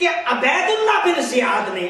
कि अबैदुल्ला बिन जियाद ने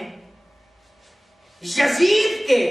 यजीद के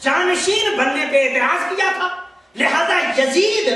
जानशीन बनने पे एतराज़ किया था। लिहाजा यजीद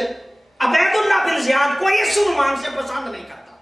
अबैदुल्ला बिन जियाद को इस उन्वान से पसंद नहीं करता था।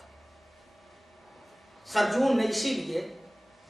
सरजून ने इसीलिए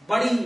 बड़ी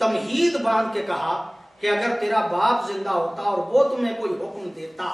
तमहीद बाँध के कहा कि अगर तेरा बाप ज़िंदा होता और वो तुम्हें कोई हुक्म देता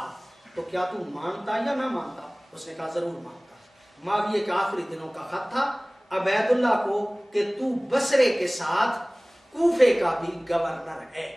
तो क्या तू मानता या ना मानता? उसने कहा, ज़रूर मानता। माविये के आखिरी दिनों का खत था। अबैदुल्ला को कि तू बसरे के साथ कूफे का भी गवर्नर है।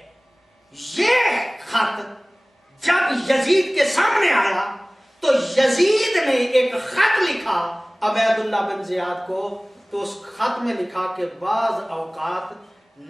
ये खत। जब यजीद के सामने आया तो यजीद ने एक खत लिखा अबैदुल्ला बिन जियाद को तो उस खत में लिखा कि बाज औकात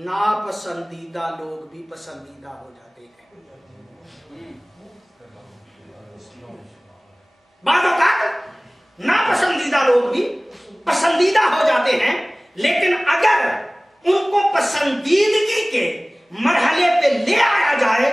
नापसंदीदा लोग भी पसंदीदा हो जाते हैं। बाद औकात नापसंदीदा लोग भी पसंदीदा हो जाते हैं, लेकिन अगर उनको पसंदीदगी के मरहले पे ले आया जाए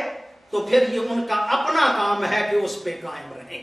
तो फिर ये उनका अपना काम है कि उस पर कायम रहे।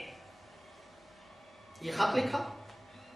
ये खत लिखा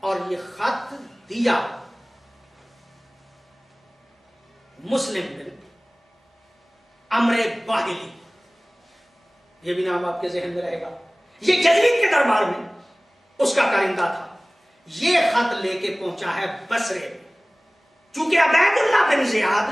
और ये खत दिया। मुस्लिम बिन अमरे बाहिली। ये भी नाम आपके जहन में रहेगा। ये जजरीन के दरबार में उसका कारिंदा था। ये खत लेके पहुँचा है बसरे चूँकि अबैदुल्ला बिन जियाद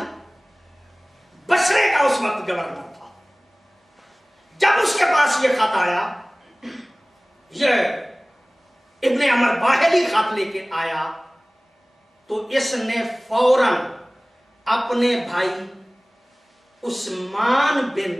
बसरे का उस वक्त गवर्नर था। जब उसके पास ये खत आया, ये इब्ने अमर बाहली खत लेके आया तो इसने फ़ौरन अपने भाई उस्मान बिन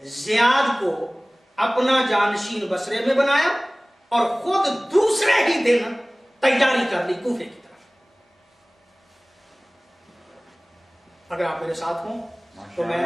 जियाद को अपना जानशीन बसरे में बनाया और खुद दूसरे ही दिन तैयारी कर ली कूफे की तरफ़। अगर आप मेरे साथ हों तो मैं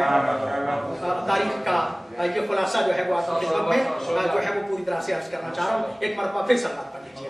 तारीख का ये खुलासा जो है वो आपकी खिदमत में जो है वो पूरी तरह से अर्ज़ करना चाह रहा हूँ। एक मरतबा फिर सलाह कर लीजिए।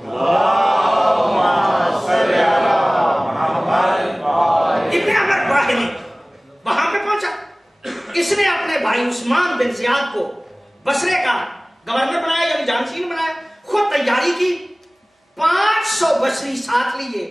इब्ने अमर बाहिनी वहाँ पे पहुँचा। इसने अपने भाई उस्मान बिन जियाद को बसरे का गवर्नर बनाया यानी जानशीन बनाया खुद तैयारी की। 500 बसरी साथ लिए।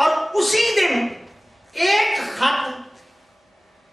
और उसी दिन एक खत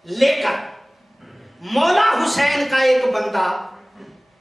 लेकर मौला हुसैन का एक बंदा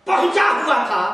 पहुँचा हुआ था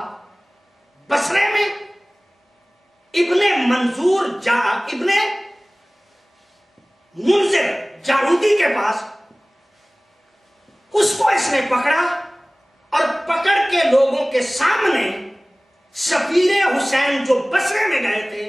बसरे में। इब्ने मंजूर जा, इब्ने मुंजिर जारूदी के पास, उसको इसने पकड़ा और पकड़ के लोगों के सामने सफीर हुसैन जो बसरे में गए थे,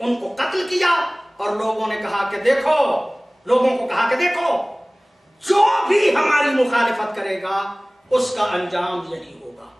उनको कत्ल किया और लोगों ने कहा कि देखो, लोगों को कहा कि देखो, जो भी हमारी मुखालिफत करेगा, उसका अंजाम यही होगा।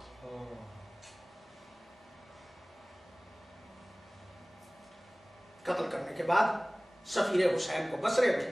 कत्ल करने के बाद सफीर हुसैन को बसरे में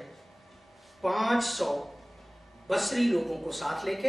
पाँच सौ बसरी लोगों को साथ लेके,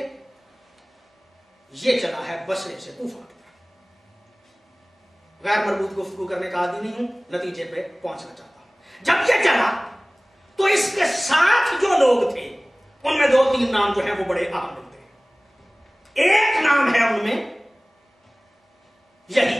ये चला है बसरे से कूफा गैर मरबूत गुफ्तगू करने का आदि नहीं हूँ, नतीजे पे पहुँचना चाहता जब ये चला तो इसके साथ जो लोग थे, उनमें दो तीन नाम जो है, वो बड़े अहम मिलते एक नाम है उनमें, यही,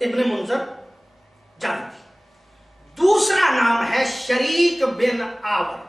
इब्ने मुंजर जानती दूसरा नाम है शरीक बिन आवर।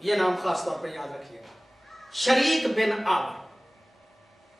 यह नाम खास तौर पर याद रखिएगा। शरीक बिन आवर।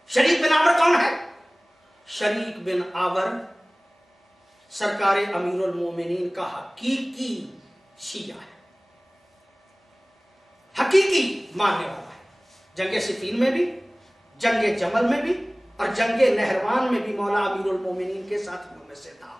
शरीक बिन आवर कौन है? शरीक बिन आवर, सरकार अमीरुल मोमिनीन का हकीकी शिया है। हकीकी मानने वाला है। जंगे सिफीन में भी, जंगे जमल में भी, और जंगे नहरवान में भी मौला अमीरुल मोमिनीन के साथ में से था।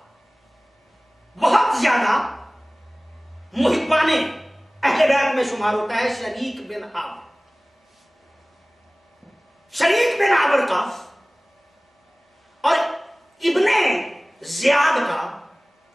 बहुत ज़्यादा मुहिबाने अहले में शुमार होता है शरीक बिन आवर। शरीक बिन आवर का और इब्ने जियाद का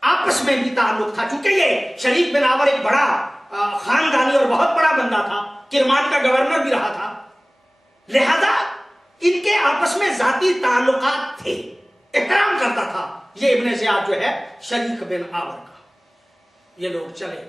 आपस में भी ताल्लुक था। चूँकि ये शरीक बिन एक बड़ा खानदानी और बहुत बड़ा बंदा था, किरमान का गवर्नर भी रहा था। लिहाजा इनके आपस में जाती ताल्लुकात थे। एहतराम करता था ये इब्ने जियाद जो है शरीक बिन आवर का। ये लोग चले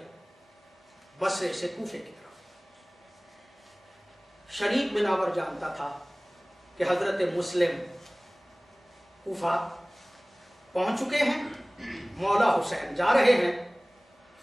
बसरे से कूफे की तरफ़। शरीक बिन आवर जानता था कि हज़रत मुस्लिम कूफा पहुँच चुके हैं। मौला हुसैन जा रहे हैं।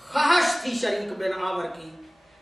ख्वाहिश थी शरीक बिन आवर की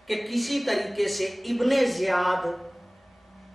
कि किसी तरीके से इब्ने जियाद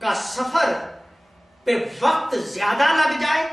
का सफ़र पे वक्त ज़्यादा लग जाए,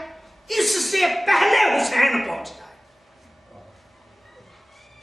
इससे पहले हुसैन पहुँच जाए।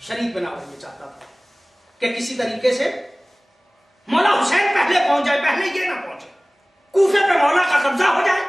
शरीक बिन आवर ये चाहता था कि किसी तरीके से मौला हुसैन पहले पहुँच जाए, पहले ये ना पहुँचे। कूफे पे मौला का कब्जा हो जाए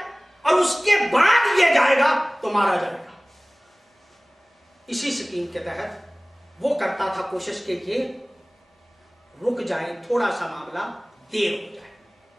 और उसके बाद ये जाएगा तो मारा जाएगा। इसी स्कीम के तहत वो करता था कोशिश के ये रुक जाए, थोड़ा सा मामला देर हो जाए।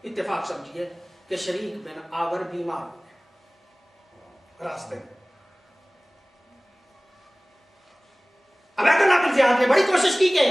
इत्तेफाक समझिए कि शरीक बिन आवर बीमार हो गए। रास्ते। में अबैदुल्लाह बिन ने बड़ी कोशिश की कि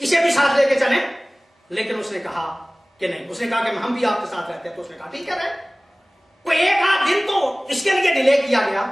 इसे भी साथ लेके चले, लेकिन उसने कहा कि नहीं। उसने कहा कि हम भी आपके साथ रहते हैं तो उसने कहा, ठीक है कोई एक आध दिन तो इसके लिए डिले किया गया।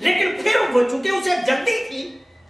लेकिन फिर वो चूँकि उसे जल्दी थी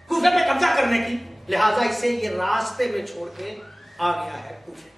कूफे में कब्जा करने की, लिहाजा इसे ये रास्ते में छोड़ के आ गया है कूफे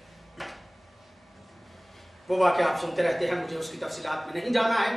वो वाक्य आप सुनते रहते हैं, मुझे उसकी तफसीलात में नहीं जाना है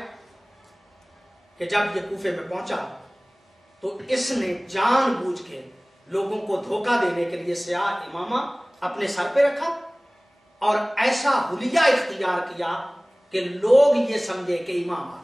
कि जब ये कूफे में पहुँचा तो इसने जानबूझ के लोगों को धोखा देने के लिए सियाह इमामा अपने सर पे रखा और ऐसा हुलिया इख्तियार किया कि लोग ये समझे कि इमाम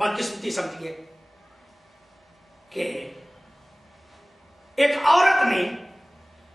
बदकिस्मती समझिए कि एक औरत ने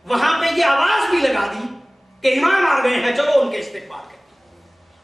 वहाँ पे ये आवाज़ भी लगा दी कि इमाम आ गए हैं, चलो उनके इस्तेमाल के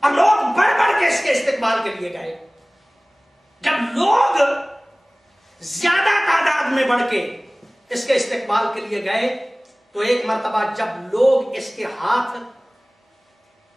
और लोग बढ़ बढ़ के इसके इस्तेमाल के लिए गए। जब लोग ज़्यादा तादाद में बढ़ के इसके इस्तेमाल के लिए गए तो एक मरतबा जब लोग इसके हाथ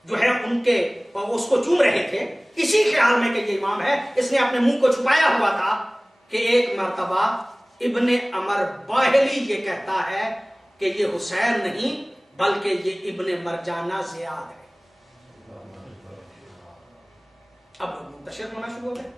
जो है उनके, उसको चूम रहे थे। इसी ख्याल में कि ये इमाम है, इसने अपने मुँह को छुपाया हुआ था कि एक मरतबा इब्ने अमर बाहली ये कहता है कि ये हुसैन नहीं, बल्कि ये इब्ने मरजाना जियाद है। अब मुंतशिर होना शुरू हो। गए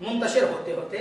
मुंतशिर होते होते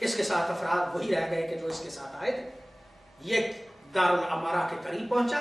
इसके साथ अफराद वही रह गए कि जो इसके साथ आए थे। ये दारुल अमारा के करीब पहुँचा।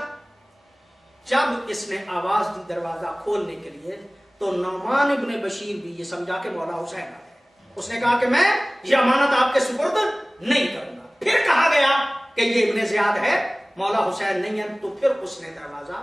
जब इसने आवाज़ दी दरवाज़ा खोलने के लिए तो नौमान इब्ने बशीर भी ये समझा के मौला हुसैन आ उसने कहा कि मैं ये अमानत आपके सुपुर्द नहीं करूँगा। फिर कहा गया कि ये इब्ने जियाद है, मौला हुसैन नहीं है तो फिर उसने दरवाज़ा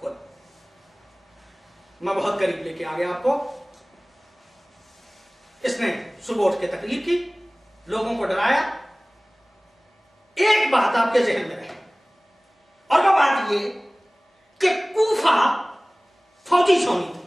खोला। मैं बहुत करीब लेके आ गया आपको। इसने सुबह उठ के तकलीफ़ की, लोगों को डराया। एक बात आपके जहन में रहे। और वह बात ये फौजी छोनी थी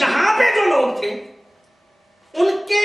यहाँ पे जो लोग थे, उनके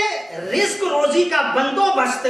रिस्क रोजी का बंदोबस्त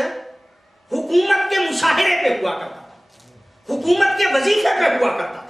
हुकूमत के मुशाहरे पे हुआ करता था। हुकूमत के वजीफे पे हुआ करता था।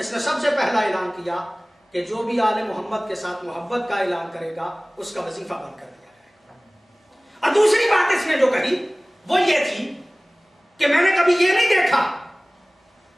इसने सबसे पहला ऐलान किया कि जो भी आले मोहम्मद के साथ मोहब्बत का ऐलान करेगा, उसका वजीफा बंद कर दिया जाएगा। और दूसरी बात इसने जो कही, वो ये थी कि मैंने कभी ये नहीं देखा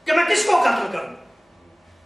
कि मैं किसको कत्ल करूँ।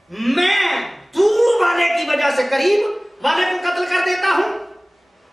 मैं दूर वाले की वजह से करीब वाले को कत्ल कर देता हूँ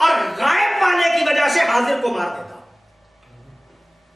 और गायब वाले की वजह से हाजिर को मार देता हूँ।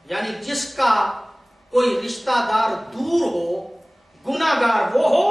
यानी जिसका कोई रिश्तादार दूर हो, गुनागार वो हो,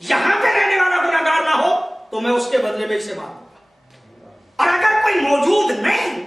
यहाँ पे रहने वाला गुनागार ना हो तो मैं उसके बदले में इसे मार दूँगा। और अगर कोई मौजूद नहीं,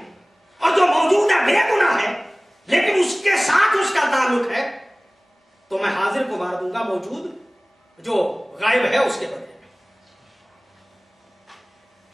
और जो मौजूद है बेगुना है, लेकिन उसके साथ उसका ताल्लुक है तो मैं हाजिर को मार दूँगा मौजूद जो गायब है उसके बदले।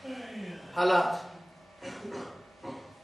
में हालात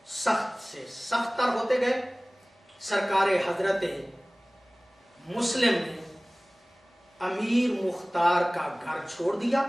सख्त से सख्तर होते गए। सरकार हज़रत मुस्लिम ने अमीर मुख्तार का घर छोड़ दिया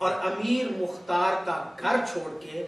और अमीर मुख्तार का घर छोड़ के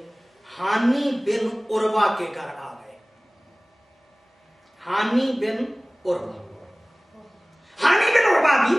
हानी बिन उर्वा के घर आ गए। हानी बिन उर्वा हानी बिन उर्वा भी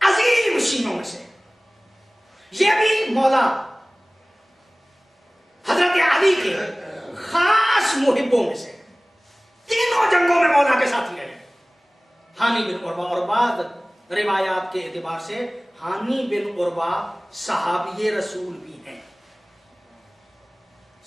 अजीम शीनों में से ये भी मौला हज़रत अली के खास मुहिबों में से तीनों जंगों में मौला के साथी रहे हानी बिन उर्वा और बाद रिवायात के एतबार से हानी बिन उर्वा सहाबी रसूल भी हैं।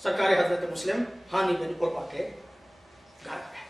सरकार हज़रत मुस्लिम हानी बिन उर्वा के घर है।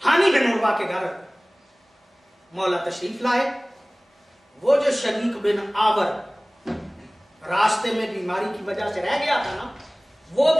हानी बिन उर्वा के घर मौला तशरीफ़ लाए। वो जो शरीक बिन आवर रास्ते में बीमारी की वजह से रह गया था ना, वो भी